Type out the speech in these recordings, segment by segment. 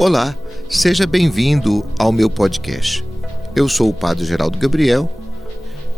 Olá, seja bem-vindo ao meu podcast. Eu sou o Padre Geraldo Gabriel,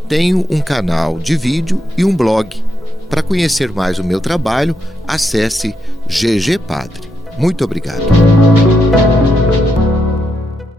tenho um canal de vídeo e um blog. Para conhecer mais o meu trabalho, acesse GG Padre. Muito obrigado.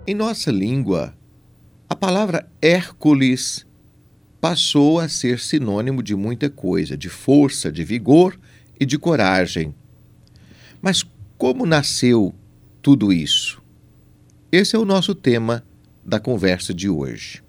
Em nossa língua, a palavra Hércules passou a ser sinônimo de muita coisa, de força, de vigor e de coragem. Mas como nasceu tudo isso? Esse é o nosso tema da conversa de hoje.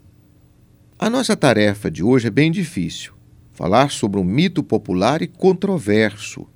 A nossa tarefa de hoje é bem difícil. Falar sobre um mito popular e controverso.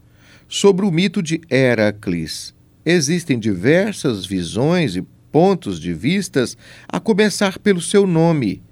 Sobre o mito de Heracles. Existem diversas visões e pontos de vistas, a começar pelo seu nome.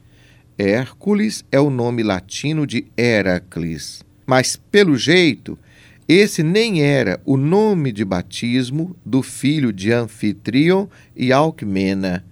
Hércules é o nome latino de Heracles. Mas, pelo jeito, esse nem era o nome de batismo do filho de Anfitrion e Alcmena.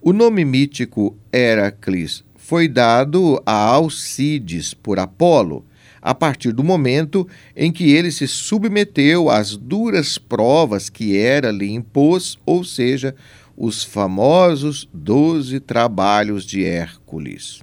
O nome mítico Heracles foi dado a Alcides por Apolo, a partir do momento em que ele se submeteu às duras provas que Hera lhe impôs, ou seja, os famosos doze trabalhos de Hércules.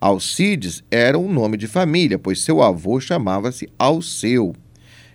Alcides era um nome de família, pois seu avô chamava-se Alceu.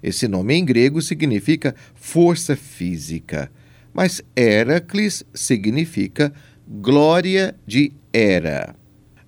Esse nome em grego significa força física, mas Heracles significa glória de Hera.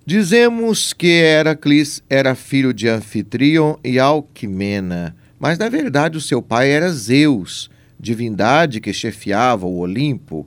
Dizemos que Heracles era filho de Anfitrion e Alquimena, mas na verdade o seu pai era Zeus, divindade que chefiava o Olimpo.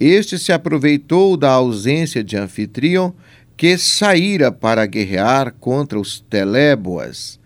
Este se aproveitou da ausência de Anfitrion, que saíra para guerrear contra os Teléboas.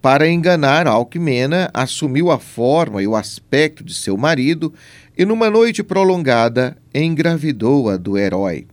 Para enganar Alcmena, assumiu a forma e o aspecto de seu marido e, numa noite prolongada, engravidou-a do herói.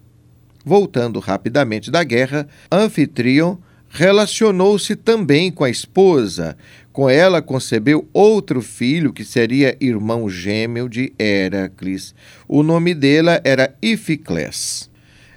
Voltando rapidamente da guerra, Anfitrion relacionou-se também com a esposa. Com ela concebeu outro filho que seria irmão gêmeo de Heracles. O nome dela era Ificlés.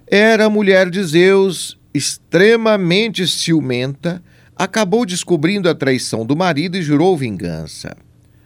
Era mulher de Zeus, extremamente ciumenta, acabou descobrindo a traição do marido e jurou vingança.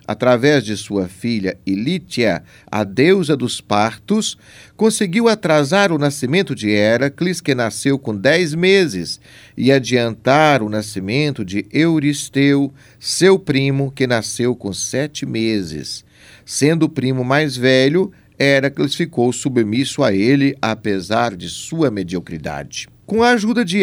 Através de sua filha Ilítia, a deusa dos partos, conseguiu atrasar o nascimento de Heracles, que nasceu com dez meses, e adiantar o nascimento de Euristeu, seu primo, que nasceu com sete meses. Sendo o primo mais velho, Heracles ficou submisso a ele, apesar de sua mediocridade. Com a ajuda de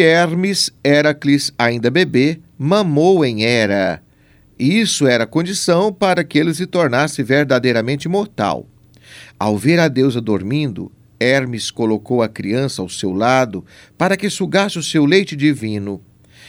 Hermes, Heracles, ainda bebê, mamou em Hera. Isso era condição para que ele se tornasse verdadeiramente mortal. Ao ver a deusa dormindo, Hermes colocou a criança ao seu lado para que sugasse o seu leite divino.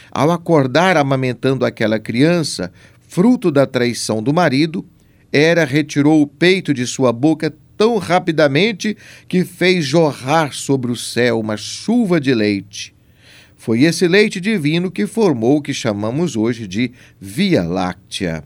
Ao acordar amamentando aquela criança, fruto da traição do marido, Hera retirou o peito de sua boca tão rapidamente que fez jorrar sobre o céu uma chuva de leite. Foi esse leite divino que formou o que chamamos hoje de Via Láctea.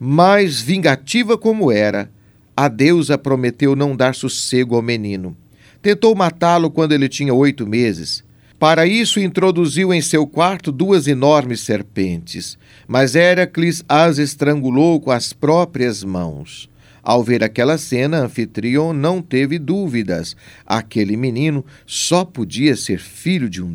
Mas vingativa como era, a deusa prometeu não dar sossego ao menino. Tentou matá-lo quando ele tinha oito meses. Para isso, introduziu em seu quarto duas enormes serpentes, mas Heracles as estrangulou com as próprias mãos. Ao ver aquela cena, Anfitrion não teve dúvidas. Aquele menino só podia ser filho de um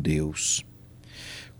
deus.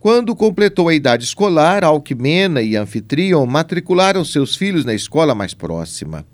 Quando completou a idade escolar, Alquimena e Anfitrion matricularam seus filhos na escola mais próxima.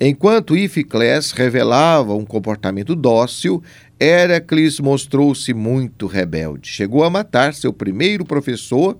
Enquanto Ificlés revelava um comportamento dócil, Heracles mostrou-se muito rebelde. Chegou a matar seu primeiro professor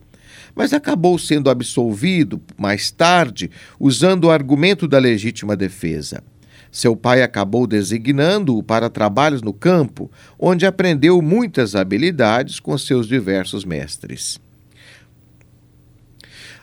mas acabou sendo absolvido mais tarde usando o argumento da legítima defesa. Seu pai acabou designando-o para trabalhos no campo, onde aprendeu muitas habilidades com seus diversos mestres.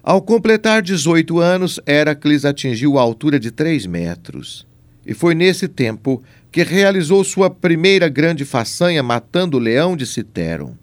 Ao completar 18 anos, Heracles atingiu a altura de 3 metros. E foi nesse tempo que realizou sua primeira grande façanha matando o leão de Citeron.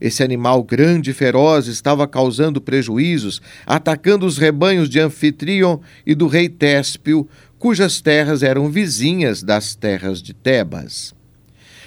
Esse animal grande e feroz estava causando prejuízos, atacando os rebanhos de Anfitrion e do rei Téspio, cujas terras eram vizinhas das terras de Tebas.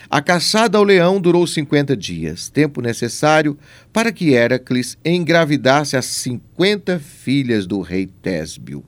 A caçada ao leão durou 50 dias, tempo necessário para que Heracles engravidasse as 50 filhas do rei Tésbio.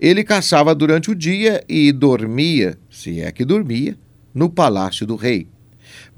Ele caçava durante o dia e dormia, se é que dormia, no palácio do rei.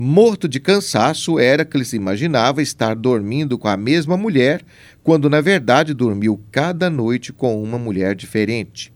Morto de cansaço, Heracles imaginava estar dormindo com a mesma mulher, quando na verdade dormiu cada noite com uma mulher diferente.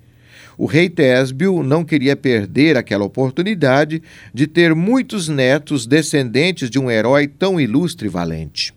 O rei Tésbio não queria perder aquela oportunidade de ter muitos netos descendentes de um herói tão ilustre e valente.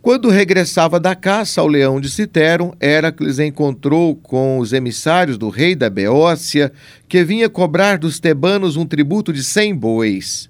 Quando regressava da caça ao leão de Citero, Heracles encontrou com os emissários do rei da Beócia, que vinha cobrar dos tebanos um tributo de cem bois.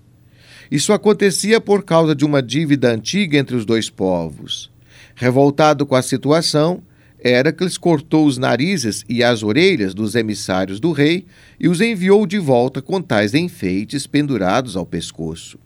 Isso acontecia por causa de uma dívida antiga entre os dois povos. Revoltado com a situação, Heracles cortou os narizes e as orelhas dos emissários do rei e os enviou de volta com tais enfeites pendurados ao pescoço.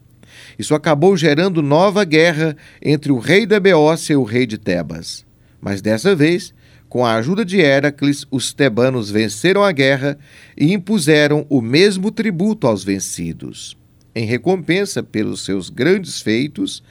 Isso acabou gerando nova guerra entre o rei da Beócia e o rei de Tebas. Mas dessa vez, com a ajuda de Heracles, os tebanos venceram a guerra e impuseram o mesmo tributo aos vencidos. Em recompensa pelos seus grandes feitos,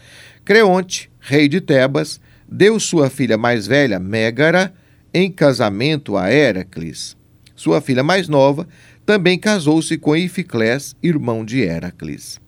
Creonte, rei de Tebas, deu sua filha mais velha, Mégara, em casamento a Heracles. Sua filha mais nova também casou-se com Ificlés, irmão de Heracles.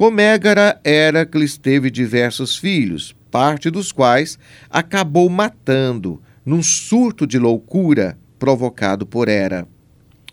Com Mégara, Heracles teve diversos filhos, parte dos quais acabou matando num surto de loucura provocado por Hera.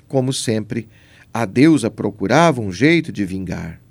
Como sempre, a deusa procurava um jeito de vingar.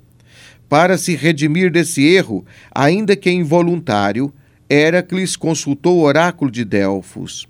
Para se redimir desse erro, ainda que involuntário, Heracles consultou o oráculo de Delfos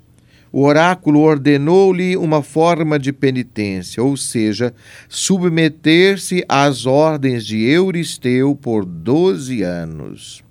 o oráculo ordenou-lhe uma forma de penitência, ou seja, submeter-se às ordens de Euristeu por doze anos.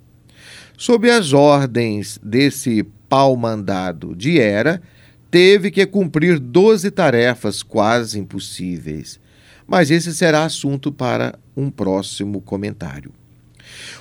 Sob as ordens desse pau-mandado de Hera, teve que cumprir doze tarefas quase impossíveis. Mas esse será assunto para um próximo comentário.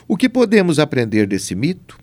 O que podemos aprender desse mito?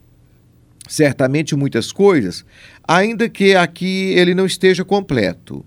Certamente muitas coisas, ainda que aqui ele não esteja completo.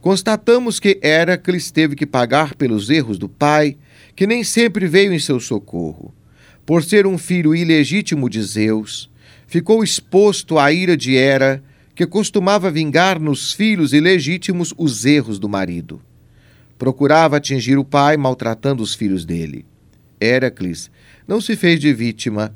Constatamos que Heracles teve que pagar pelos erros do pai, que nem sempre veio em seu socorro. Por ser um filho ilegítimo de Zeus, ficou exposto à ira de Hera, que costumava vingar nos filhos ilegítimos os erros do marido. Procurava atingir o pai maltratando os filhos dele. Heracles não se fez de vítima,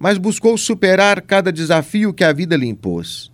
mas buscou superar cada desafio que a vida lhe impôs.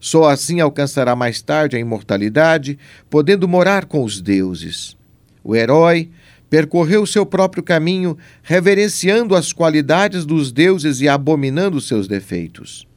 Só assim alcançará mais tarde a imortalidade, podendo morar com os deuses. O herói percorreu seu próprio caminho, reverenciando as qualidades dos deuses e abominando seus defeitos.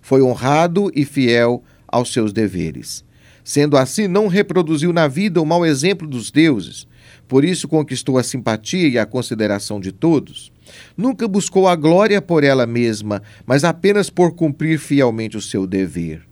Foi honrado e fiel aos seus deveres. Sendo assim, não reproduziu na vida o mau exemplo dos deuses, por isso conquistou a simpatia e a consideração de todos. Nunca buscou a glória por ela mesma, mas apenas por cumprir fielmente o seu dever.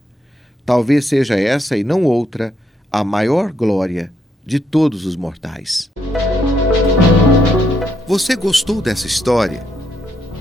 Talvez seja essa e não outra a maior glória de todos os mortais. Você gostou dessa história?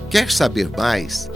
Quer saber mais?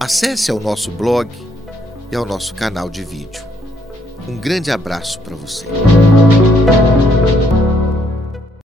Acesse ao nosso blog e ao nosso canal de vídeo. Um grande abraço para você.